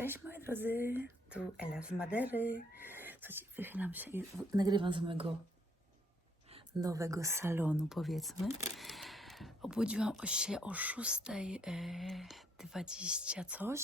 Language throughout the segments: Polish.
Cześć moi drodzy, tu Ela z Madery. Słuchajcie, wychylam się i nagrywam z mojego nowego salonu, powiedzmy. Obudziłam się o 6.20 coś.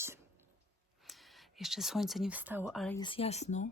Jeszcze słońce nie wstało, ale jest jasno.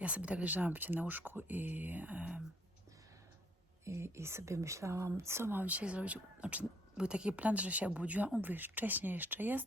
Ja sobie tak leżałam na łóżku i, em, i, i sobie myślałam, co mam dzisiaj zrobić. Znaczy, był taki plan, że się obudziłam, o, wiesz, wcześniej jeszcze jest,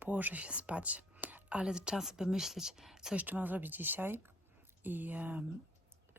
położę się spać. Ale trzeba sobie myśleć, co jeszcze mam zrobić dzisiaj. I em,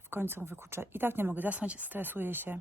w końcu mówię, kurczę, i tak nie mogę zasnąć, stresuję się,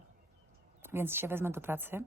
więc się wezmę do pracy.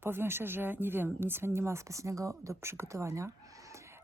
Powiem szczerze, że nie wiem, nic nie mam specjalnego do przygotowania.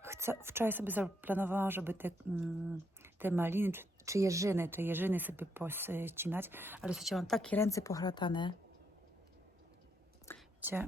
Chcę, wczoraj sobie zaplanowałam, żeby te, mm, te maliny czy, jeżyny, te jeżyny sobie pościnać, ale słuchajcie, mam takie ręce poharatane.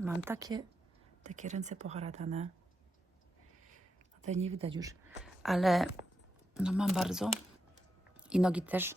Mam takie, takie ręce poharatane. Tutaj nie widać już, ale no mam bardzo. I nogi też.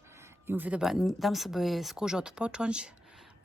I mówię, dobra, dam sobie skórze odpocząć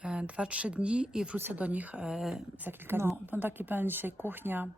e, dwa, trzy dni i wrócę do nich e, za kilka dni. No, mam taki plan dzisiaj, kuchnia,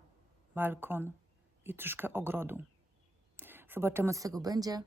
balkon i troszkę ogrodu. Zobaczymy, co z tego będzie.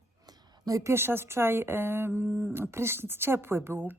No i pierwszy raz wczoraj em, prysznic ciepły był.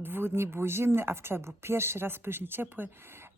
Dwóch dni był zimny, a wczoraj był pierwszy raz prysznic ciepły.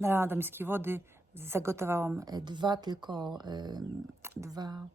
Nalałam do miski wody, zagotowałam e, dwa tylko, em, dwa,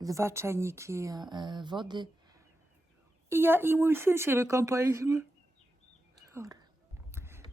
dwa czajniki e, wody. I ja i mój syn się wykąpaliśmy. Chory.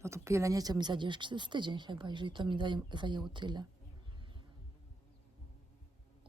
No to pielenie to mi zajdzie jeszcze z tydzień chyba, jeżeli to mi zajęło tyle.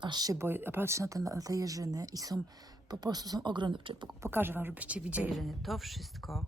Aż się boję. Ja patrzę na te, na te jeżyny i są, po prostu są ogromne. Pokażę wam, żebyście widzieli. Jeżyny. To wszystko,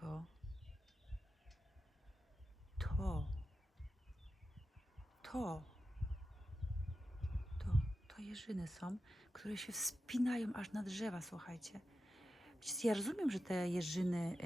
to, to, to, to, to jeżyny są, które się wspinają aż na drzewa, słuchajcie. Ja rozumiem, że te jeżyny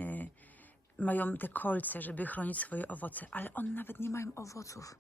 y, mają te kolce, żeby chronić swoje owoce, ale one nawet nie mają owoców.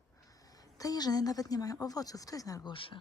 Te jeżyny nawet nie mają owoców, to jest najgorsze.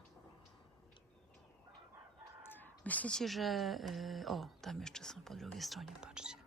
Myślicie, że. y, o, tam jeszcze są po drugiej stronie, patrzcie.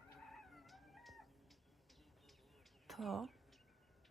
To,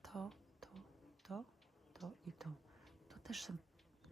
to, to, to, to i to. To też są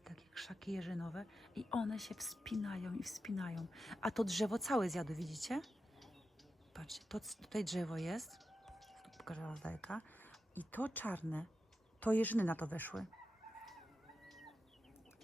takie krzaki jeżynowe i one się wspinają i wspinają. A to drzewo całe zjadły, widzicie? Patrzcie, to tutaj drzewo jest. Pokażę wam daleka. I to czarne, to jeżyny na to weszły.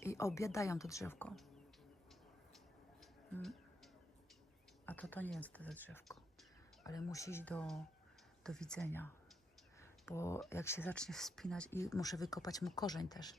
I obiadają to drzewko. Mm. A to to nie jest to drzewko. Ale musi iść do, do widzenia. Bo jak się zacznie wspinać i muszę wykopać mu korzeń też.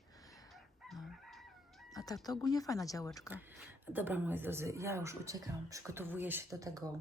No. A tak to ogólnie fajna działeczka. Dobra, moi drodzy, ja już uciekam. Przygotowuję się do tego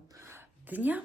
dnia.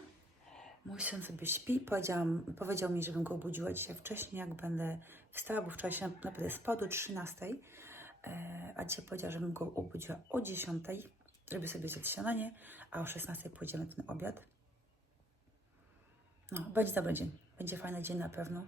Mój syn sobie śpi. Powiedziałam, powiedział mi, żebym go obudziła dzisiaj wcześniej, jak będę wstała, bo wczoraj się naprawdę spał do 13. E, a dzisiaj powiedział, żebym go obudziła o 10, żeby sobie zjeść śniadanie, a o 16 pójdziemy ten obiad. No, będzie dobry dzień. Będzie fajny dzień na pewno.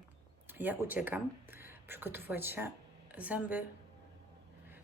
Ja uciekam, przygotować się, zęby.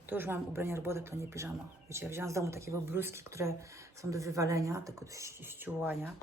Tu już mam ubrania roboty, to nie piżama. Wiecie, ja wziąłam z domu takie bluzki, które są do wywalenia, tylko do ści- ściółania.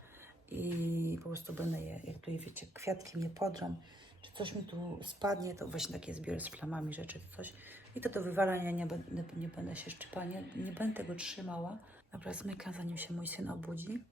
I po prostu będę je, jak tu wiecie, kwiatki mnie podrą, czy coś mi tu spadnie, to właśnie takie zbiorę z plamami rzeczy, czy coś. I to do wywalania nie będę, nie będę się szczypała, nie, nie będę tego trzymała. Dobra, zmykam, zanim się mój syn obudzi.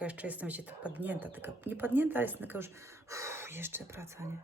Tylko jeszcze jestem, wiecie, to padnięta, taka, nie padnięta, ale jestem taka już, uff, jeszcze praca, nie?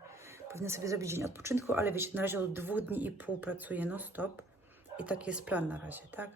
Powinna sobie zrobić dzień odpoczynku, ale wiecie, na razie od dwóch dni i pół pracuję non stop i taki jest plan na razie, tak?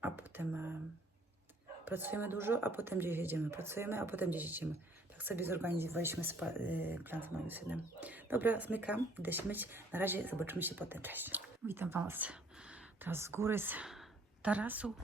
A potem em, pracujemy dużo, a potem gdzieś jedziemy. Pracujemy, a potem gdzieś jedziemy. Tak sobie zorganizowaliśmy spa- y, plan z moim synem. Dobra, zmykam, idę śmyć. Na razie zobaczymy się potem. Cześć. Witam Was teraz z góry, z tarasu.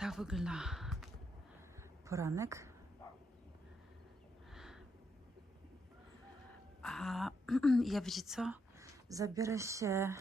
Tak wygląda poranek. A ja wiecie co? Zabiorę się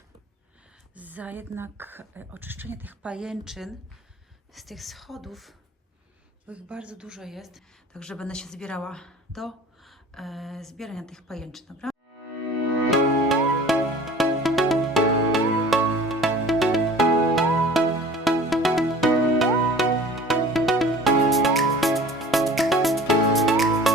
za jednak e, oczyszczenie tych pajęczyn z tych schodów, bo ich bardzo dużo jest. Także będę się zbierała do e, zbierania tych pajęczyn, dobra?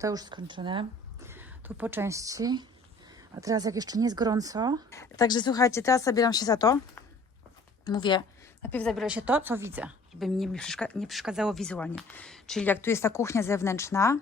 To już skończone. Tu po części. A teraz jak jeszcze nie jest gorąco. Także słuchajcie, teraz zabieram się za to. Mówię, najpierw zabiorę się to, co widzę, żeby mi nie, nie przeszkadzało wizualnie. Czyli jak tu jest ta kuchnia zewnętrzna,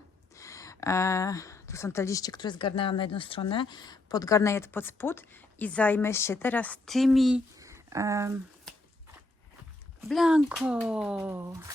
e, tu są te liście, które zgarnęłam na jedną stronę, podgarnę je pod spód i zajmę się teraz tymi...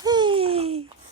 Hej! Hej!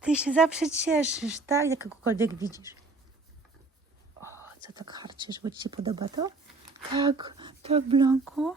Ty się zawsze cieszysz, tak? Jak kogokolwiek widzisz. O, co tak harczysz? Bo ci się podoba to? Tak, tak, Blanko.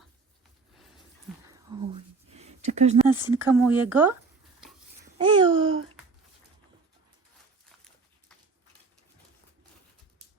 Oj, czekasz na synka mojego? Ejo!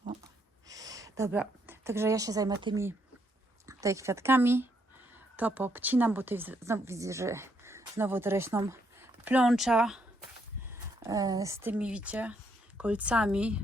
O. Dobra, także ja się zajmę tymi tutaj kwiatkami. To popcinam, bo tutaj znowu widzę, że znowu doreśną plącza z tymi, widzicie, kolcami.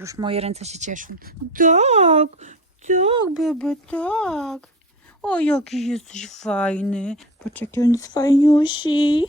Już moje ręce się cieszą. Tak, tak, bebe, tak. O, jaki jesteś fajny. Patrz, on jest fajniusi.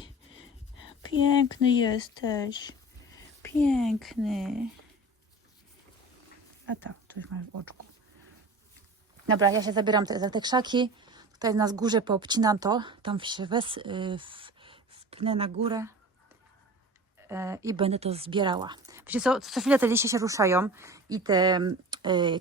Piękny jesteś. Piękny. A tak, coś masz w oczku. Dobra, ja się zabieram te, za te krzaki. Tutaj na górze poobcinam to. Tam się wes, y, wpinę na górę e, i będę to zbierała. Wiecie co, co chwilę te liście się ruszają i te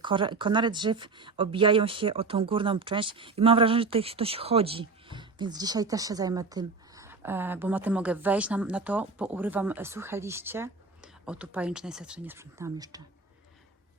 kor- konary drzew obijają się o tą górną część i mam wrażenie, że tutaj ktoś chodzi. Więc dzisiaj też się zajmę tym, e, bo na tym mogę wejść na, na to, pourywam suche liście. O, tu pajęcznej sestrze nie sprzątnęłam jeszcze.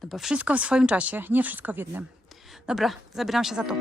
Dobra, wszystko w swoim czasie, nie wszystko w jednym. Dobra, zabieram się za to.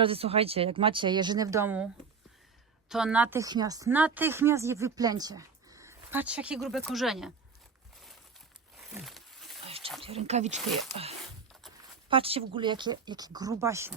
Drodzy, słuchajcie, jak macie jeżyny w domu, to natychmiast, natychmiast je wyplęcie. Patrzcie, jakie grube korzenie. O, jeszcze te rękawiczki. Patrzcie w ogóle, jakie, jakie grubasie.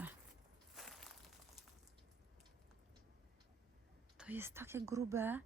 To jest takie grube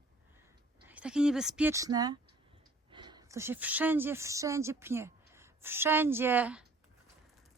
i takie niebezpieczne. To się wszędzie, wszędzie pnie. Wszędzie.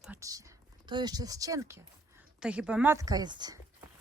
Patrzcie, to jeszcze jest cienkie. Tutaj chyba matka jest.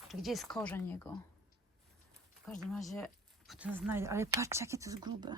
Czy gdzie jest korzeń jego? W każdym razie potem znajdę. Ale patrzcie, jakie to jest grube.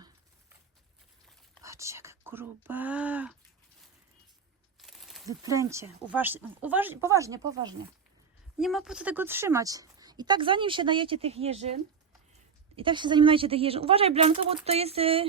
Patrzcie, jaka gruba. Wyplęcie. Uważ, uważ, poważnie, poważnie. Nie ma po co tego trzymać. I tak zanim się najecie tych jeżyn, i tak się zanim najecie tych jeżyn. Uważaj, Blanko, bo tutaj jest... Y...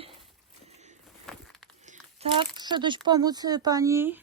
Tak, przyszedłeś pomóc y, pani.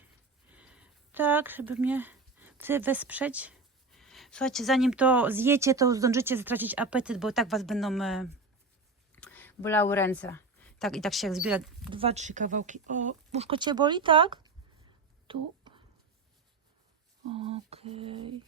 Tak, żeby mnie chce wesprzeć. Słuchajcie, zanim to zjecie, to zdążycie stracić apetyt, bo tak was będą e, bolały ręce. Tak i tak się zbiera dwa, trzy kawałki. O, łóżko cię boli, tak? Tu. Okej.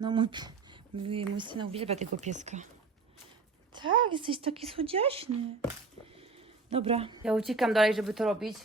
No mój, mój, mój syn uwielbia tego pieska. Tak, jesteś taki słodziaśny. Dobra, ja uciekam dalej, żeby to robić.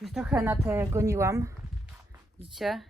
Już trochę na te goniłam. Widzicie?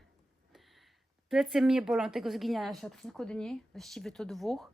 Plecy mnie bolą tego zginiania się od kilku dni. Właściwie to dwóch.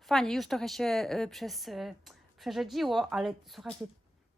Fajnie, już trochę się y, przez, y, przerzedziło, ale słuchajcie,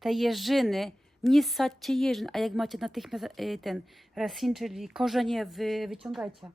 te jeżyny, nie sadźcie jeżyn, a jak macie natychmiast y, ten resin, czyli korzenie, wy, wyciągajcie.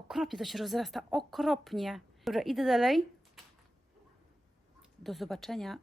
Okropnie to się rozrasta, okropnie. Dobra, idę dalej. Do zobaczenia.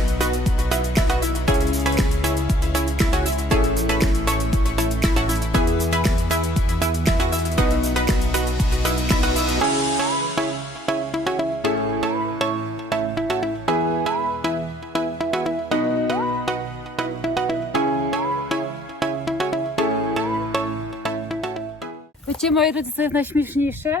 Wiecie, co jest najśmieszniejsze?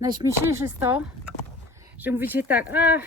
Najśmieszniejsze jest to, że mówicie tak, a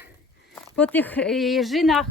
po tych e, jeżynach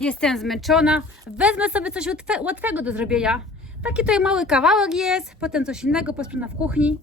jestem zmęczona, wezmę sobie coś łatwe, łatwego do zrobienia. Taki tutaj mały kawałek jest, potem coś innego posprzątam w kuchni.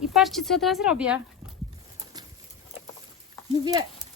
I patrzcie, co ja teraz robię. Mówię,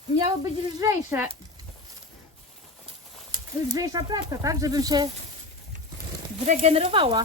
miało być lżejsze. Lżejsza praca, tak? Żebym się zregenerowała.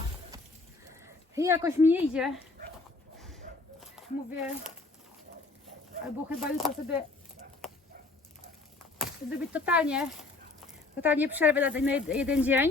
I jakoś mi nie idzie. Mówię, albo chyba jutro sobie zrobić totalnie, totalnie przerwę na, jed- jeden dzień.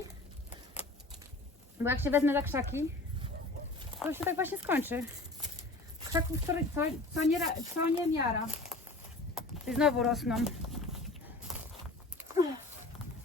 Bo jak się wezmę za krzaki, to się tak właśnie skończy. Krzaków co, co, co, nie, co nie miara. I znowu rosną.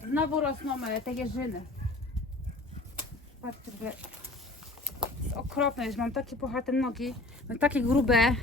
Znowu rosną e, te jeżyny. Patrzcie, okropne, już mam takie puchate nogi, mam takie grube,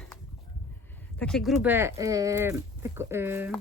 takie grube, yy, tylko, yy,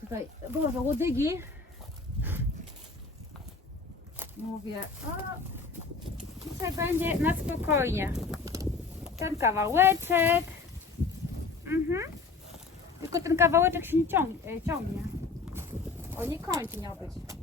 tutaj, boże, łodygi. Mówię, o, dzisiaj będzie na spokojnie. Ten kawałeczek. Mhm. Tylko ten kawałeczek się nie ciągnie. e, ciągnie. O, nie kończy miał być.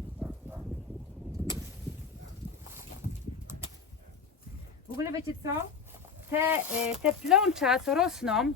W ogóle wiecie co? Te, e, te plącza, co rosną,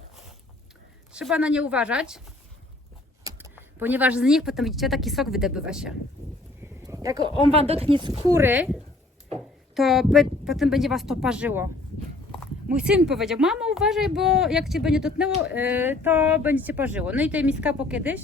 trzeba na nie uważać, ponieważ z nich potem widzicie, taki sok wydobywa się. Jak on wam dotknie skóry, to be, potem będzie was to parzyło. Mój syn powiedział, mamo uważaj, bo jak cię będzie dotknęło, e, to będzie cię parzyło. No i tutaj mi skapło kiedyś,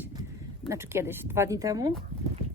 znaczy kiedyś, dwa dni temu.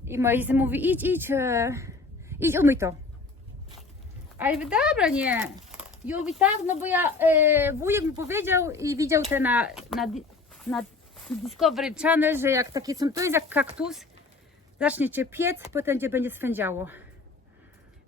I mój syn mówi, idź, idź, e, idź umyj to. A ja mówię, dobra, nie. I on mówi, tak, no bo ja, e, wujek mi powiedział i widział te na, na, na Discovery Channel, że jak takie są, to jest jak kaktus, zacznie cię piec, potem cię będzie swędziało.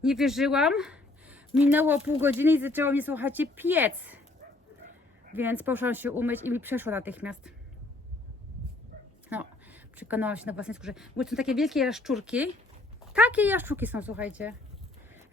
Nie wierzyłam. Minęło pół godziny i zaczęło mnie, słuchajcie, piec. Więc poszłam się umyć i mi przeszło natychmiast. No, przekonałam się na własnej skórze. Bo są takie wielkie jaszczurki. Takie jaszczurki są, słuchajcie.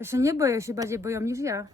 Ja się nie boję, się bardziej boją niż ja.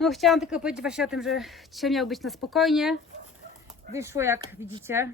No, chciałam tylko powiedzieć właśnie o tym, że dzisiaj miał być na spokojnie. Wyszło jak widzicie.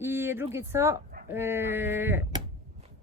I drugie co? Yy,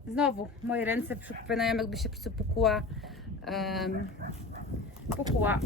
znowu moje ręce przypominają jakby się po prostu pokuła. Um, pokuła.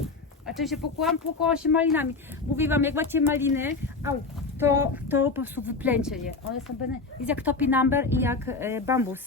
A czym się pokułam? Pokułam się malinami. Mówię wam, jak macie maliny, au, to, to po prostu wyplęcie je. One są bene, jest jak topinamber i jak e, bambus.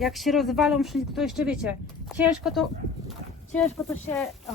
Jak się rozwalą to jeszcze wiecie, ciężko to, ciężko to się, o,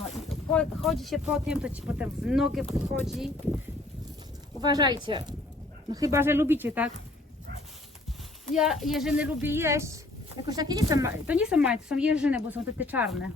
po, chodzi się po tym, to ci potem w nogę wchodzi. Uważajcie. No chyba, że lubicie, tak? Ja jeżyny lubię jeść. Jakoś takie nie są, to nie są małe, to są jeżyny, bo są te, te czarne.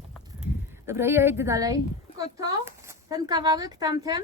Dobra, ja idę dalej. Tylko to, ten kawałek, tamten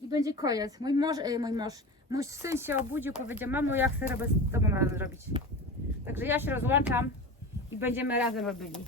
i będzie koniec. Mój mąż, e, mój mąż, mój syn się obudził, powiedział, mamo, ja chcę robić z tobą razem zrobić. Także ja się rozłączam i będziemy razem robili.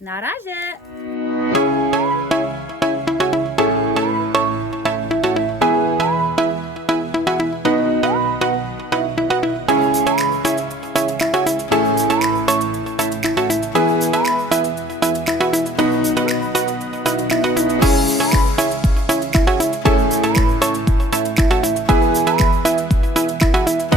Na razie!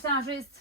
Myślałam, że jest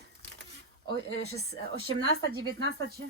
o- e, że jest 18, 19, cie-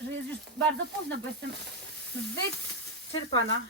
że jest już bardzo późno, bo jestem wyczerpana.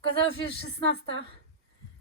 Okazało się, że jest 16,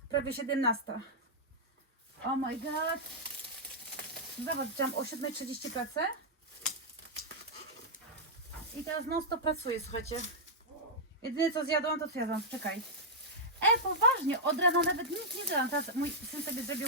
prawie 17. Oh my god. Zobacz, zaczęłam o 7.30 pracę. I teraz non stop pracuję, słuchajcie. Jedyne co zjadłam, to co jadłam. Czekaj. E, poważnie, od rana nawet nic nie dałam. Teraz mój syn sobie zrobił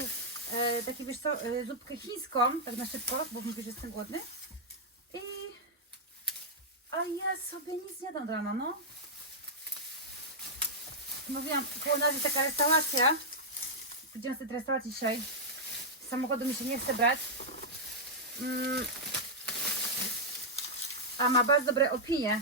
e, takie, wiesz co, e, zupkę chińską, tak na szybko, bo mówi, że jestem głodny. I... A ja sobie nic nie dam rana, no. Mówiłam, koło nas jest taka restauracja. Pójdziemy sobie do restauracji dzisiaj. Samochodu mi się nie chce brać. Mm. A ma bardzo dobre opinie,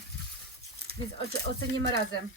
więc oce- ocenimy razem.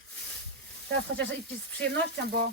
Teraz chociaż idźcie z przyjemnością, bo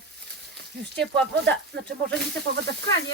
już ciepła woda, znaczy może nie ciepła woda w kranie,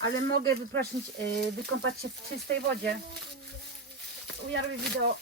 ale mogę wyprosić, yy, wykąpać się w czystej wodzie. Ja robię wideo.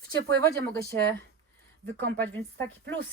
W ciepłej wodzie mogę się wykąpać, więc taki plus.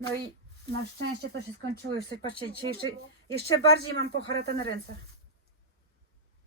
No i na szczęście to się skończyło. Już sobie patrzcie, dzisiaj jeszcze, jeszcze bardziej mam poharatane ręce.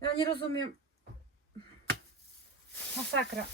Ja nie rozumiem. Masakra.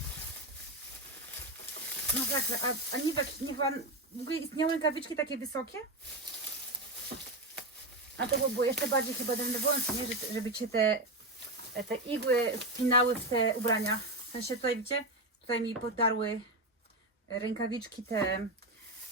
Masakra. A, a Niwek, nie chyba w ogóle istniały rękawiczki takie wysokie? A to by było jeszcze bardziej chyba denerwujące, nie? Że- Żeby cię te, te igły wpinały w te ubrania. W sensie tutaj, widzicie? Tutaj mi podarły rękawiczki te,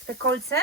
te kolce.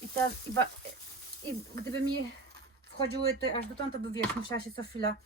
I, teraz, i, I gdyby mi wchodziły tutaj aż dotąd, to by wiesz, musiała się co chwila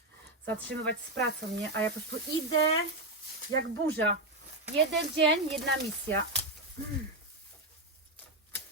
zatrzymywać z pracą, nie? A ja po prostu idę jak burza. Jeden dzień, jedna misja.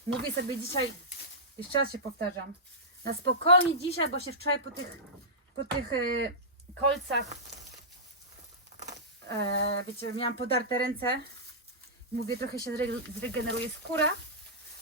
Mówię sobie dzisiaj, jeszcze raz się powtarzam, na spokojnie dzisiaj, bo się wczoraj po tych, po tych e, kolcach, e, wiecie, miałam podarte ręce. Mówię, trochę się zre- zregeneruje skóra.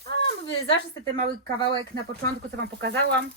A mówię, zawsze ten mały kawałek na początku, co Wam pokazałam.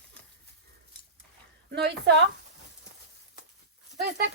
No i co? To jest tak,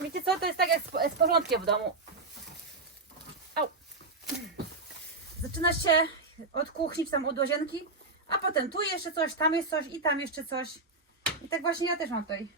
wiecie co, to jest tak jak z, z porządkiem w domu. Au. Zaczyna się od kuchni, czy tam od łazienki, a potem tu jeszcze coś, tam jest coś i tam jeszcze coś. I tak właśnie ja też mam tutaj.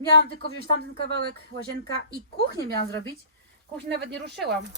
Miałam tylko wziąć tamten kawałek, łazienka i kuchnię miałam zrobić. Kuchnię nawet nie ruszyłam.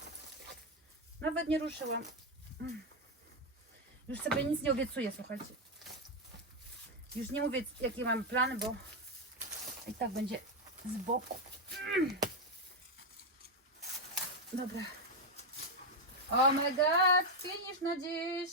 Nawet nie ruszyłam. Już sobie nic nie obiecuję, słuchajcie. Już nie mówię, jaki mam plan, bo i tak będzie z boku. Mm. Dobra. Oh my god, finish na dziś.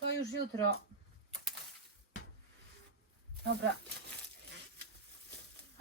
To już jutro. Dobra.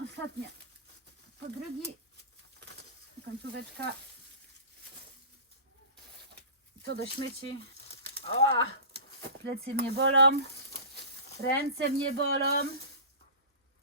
Ostatnia. Podrugi. Końcóweczka. Co do śmieci. O, plecy mnie bolą. Ręce mnie bolą.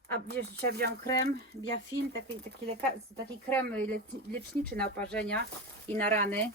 A wiesz, dzisiaj wziąłem krem Biafil, taki, taki, leka, taki krem le, leczniczy na oparzenia i na rany.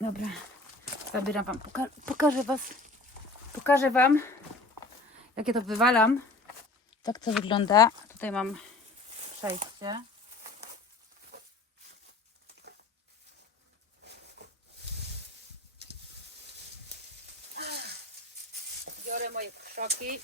Dobra, zabieram Wam, poka pokażę Was, pokażę Wam, jakie to wywalam. Tak to wygląda. Tutaj mam przejście. Biorę moje krzoki.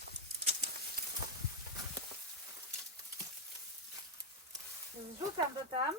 Zrzucam to tam.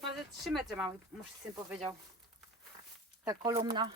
Ma ze 3 metry mały, muszę syn powiedział. Ta kolumna.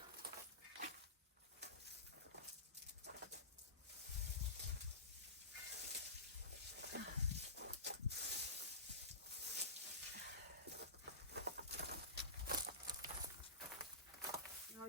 No.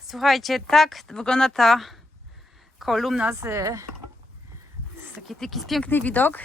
Słuchajcie, tak wygląda ta kolumna z, z takiej taki jest piękny widok.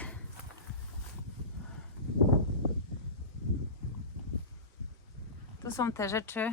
Są te rzeczy,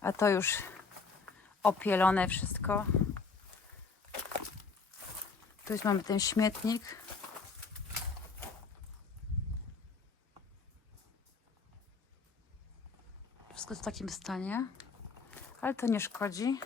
a to już opielone wszystko. Tu już mamy ten śmietnik. Wszystko w takim stanie, ale to nie szkodzi.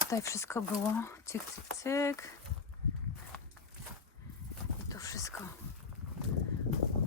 Tutaj wszystko było cyk, cyk, cyk. I tu wszystko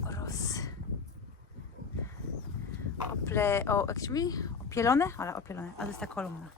roz... Ople... O, jak się mówi? Opielone? Ale opielone, ale jest ta kolumna.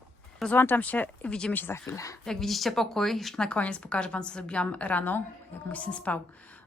Rozłączam się i widzimy się za chwilę. Jak widzicie pokój, jeszcze na koniec pokażę Wam, co zrobiłam rano, jak mój syn spał.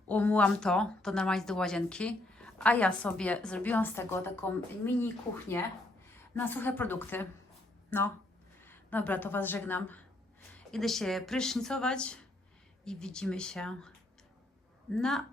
Umyłam to, to normalnie do łazienki, a ja sobie zrobiłam z tego taką mini kuchnię na suche produkty. No, dobra, to Was żegnam. Idę się prysznicować i widzimy się na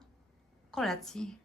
kolacji.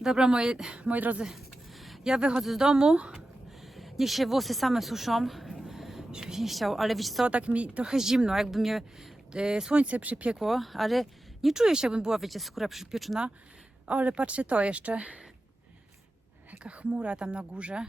Dobra, moi, moi drodzy, ja wychodzę z domu. Niech się włosy same suszą. Mi się nie chciało, ale wiecie co, tak mi trochę zimno, jakby mnie e, słońce przypiekło, ale nie czuję się, jakbym była, wiecie, skóra przypieczona. O, ale patrzcie to jeszcze. Jaka chmura tam na górze.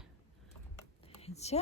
Widzicie?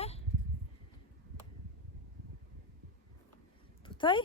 Tutaj?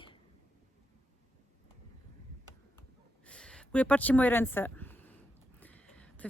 W ogóle patrzcie moje ręce.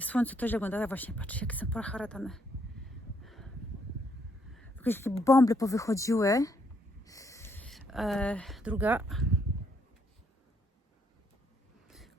W słońcu to źle wygląda. Właśnie, patrzcie, jakie są poharatane. Jakieś takie bąble powychodziły. E, druga.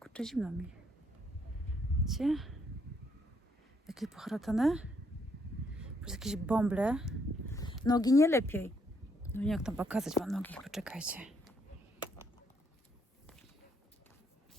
Kurczę, zimno mi. Widzicie? Jakie poharatane. Plus jakieś bąble. Nogi nie lepiej. No nie jak tam pokazać wam nogi, poczekajcie.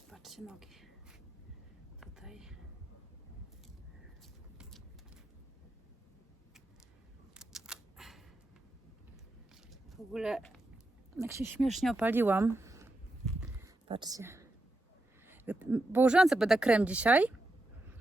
Patrzcie nogi. Tutaj. W ogóle jak się śmiesznie opaliłam. Patrzcie. Położyłam sobie krem dzisiaj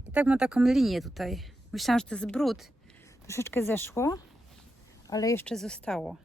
i tak mam taką linię tutaj. Myślałam, że to jest brud. Troszeczkę zeszło, ale jeszcze zostało.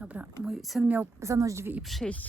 Dobra, mój syn miał zamknąć drzwi i przyjść.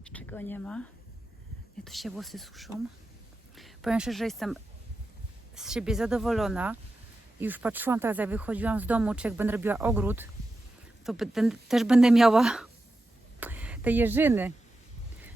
Jeszcze go nie ma. Jak to się włosy suszą. Powiem szczerze, że jestem z siebie zadowolona. I już patrzyłam teraz, jak wychodziłam z domu, czy jak będę robiła ogród, to też będę miała te jeżyny.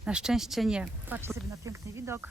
Na szczęście nie. Patrzcie sobie na piękny widok.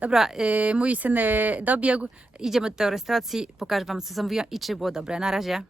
Dobra, y, mój syn y, dobiegł. Idziemy do restauracji. Pokażę Wam, co zamówiłam i czy było dobre. Na razie.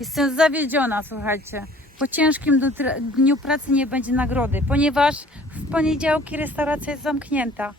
Jestem zawiedziona, słuchajcie. Po ciężkim dniu pracy nie będzie nagrody, ponieważ w poniedziałki restauracja jest zamknięta.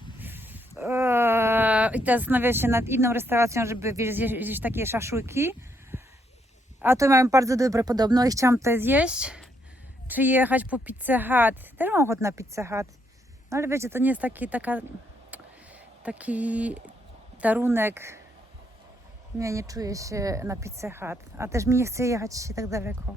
Eee, I teraz zastanawiam się nad inną restauracją, żeby zjeść, takie szaszłyki. A to mają bardzo dobre podobno i chciałam tutaj zjeść. Czy jechać po Pizzę Hut. Też mam ochotę na Pizzę Hut. No ale wiecie, to nie jest taki, taka, taki darunek. Nie, nie czuję się na Pizzę Hut. A też mi nie chce jechać tak daleko.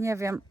Nie wiem.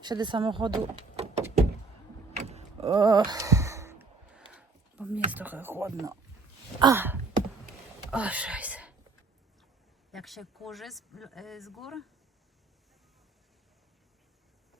Wsiadę samochodu. Mnie jest trochę chłodno. A! O, szajse. Jak się kurzy z, y, z gór,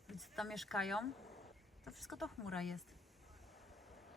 ludzie tam mieszkają, to wszystko to chmura jest.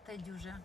W tej dziurze.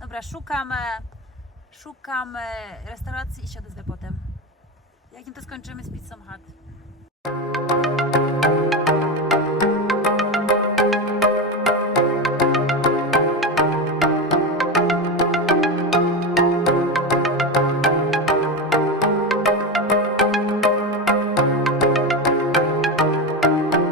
Dobra, szukam, e, szukam e, restauracji i się odezwę potem. Jak nie to skończymy z pizzą Hut.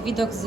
Taki widok z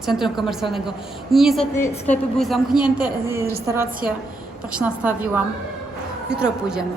centrum komercjalnego. Niestety sklepy były zamknięte, y, restauracja, tak się nastawiłam. Jutro pójdziemy.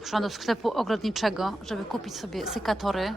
Poszłam do sklepu ogrodniczego, żeby kupić sobie sekatory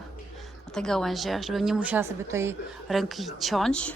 na te gałęzie, żebym nie musiała sobie tej ręki ciąć.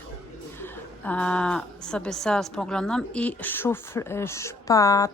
A sobie zaraz poglądam i szuf, y, szpa,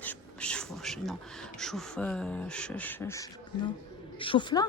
sz, szf, no, szuf, sz, sz, sz, no, szufla?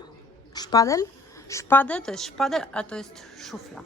Szpadel? Szpadel to jest szpadel, a to jest szufla.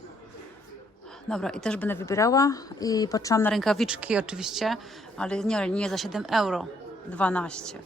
Dobra, i też będę wybierała. I patrzyłam na rękawiczki oczywiście, ale nie, nie za 7 euro, 12.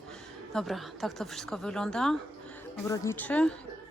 Dobra, tak to wszystko wygląda. Ogrodniczy.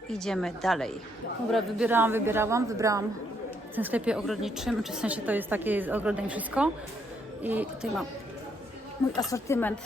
Idziemy dalej. Dobra, wybierałam, wybierałam, wybrałam w tym sklepie ogrodniczym, czy w sensie to jest takie ogrodne i wszystko. I tutaj mam mój asortyment.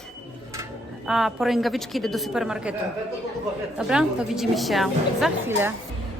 A po rękawiczki idę do supermarketu. Dobra, to widzimy się za chwilę.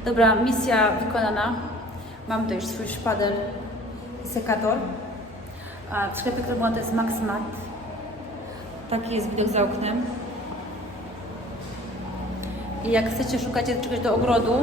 Dobra, misja wykonana. Mam tu już swój szpadel i sekator. A w sklepie, który byłam, to jest Maxmat. Taki jest widok za oknem. I jak chcecie szukać czegoś do ogrodu,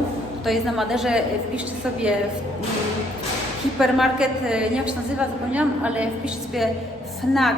to jest na Maderze, wpiszcie sobie w, hipermarket, e, nie wiem jak się nazywa, zapomniałam, ale wpiszcie sobie FNAC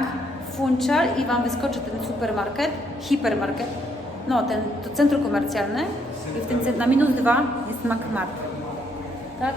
Funchal i Wam wyskoczy ten supermarket, hipermarket, no ten, to centrum komercjalne i w tym cen- na minus dwa jest MacMat, tak?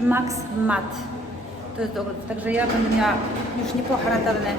Max Mat. to jest do ogrodów. Także ja będę miała już niepoharatalne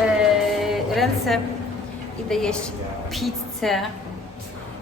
e, ręce. Idę jeść pizzę.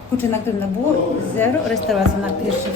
Kurczę, na którym było zero restauracji na pierwszy.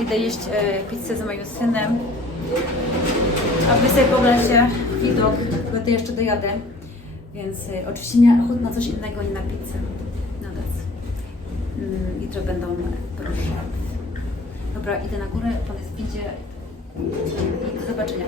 Idę jeść e, pizzę z moim synem. A wy sobie pooglądajcie widok, bo to jeszcze dojadę. Więc e, oczywiście miałam ochotę na coś innego, nie na pizzę. No. Mm, jutro będą proszę. Dobra, idę na górę, pan jest. I do zobaczenia.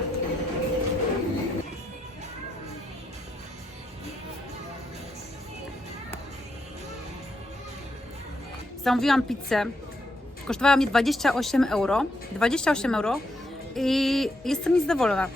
Zamówiłam pizzę. Kosztowała mi 28 euro. 28 euro. I jestem niezadowolona,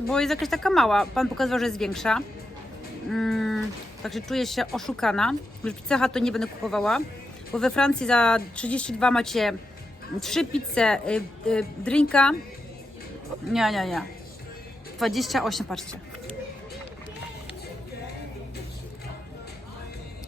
bo jest jakaś taka mała. Pan pokazywał, że jest większa. Mm, także czuję się oszukana. Już Pizza to nie będę kupowała, bo we Francji za 32 macie 3 pizze, y, y, drinka. Nie, nie, nie. 28, patrzcie.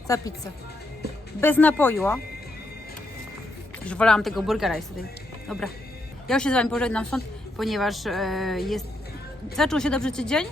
Za pizzę. Bez napoju, o. Już wolałam tego burgera jest tutaj. Dobra. Ja już się z Wami pożegnam stąd, ponieważ e, jest... zaczął się dobrze tydzień.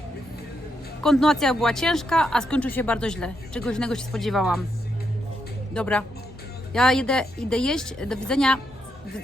Kontynuacja była ciężka, a skończył się bardzo źle. Czegoś innego się spodziewałam. Dobra. Ja idę, idę jeść. Do widzenia.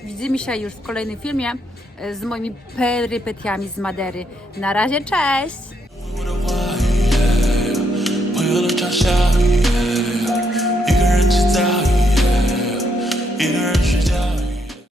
Widzimy się już w kolejnym filmie e, z moimi perypetiami z Madery. Na razie, cześć!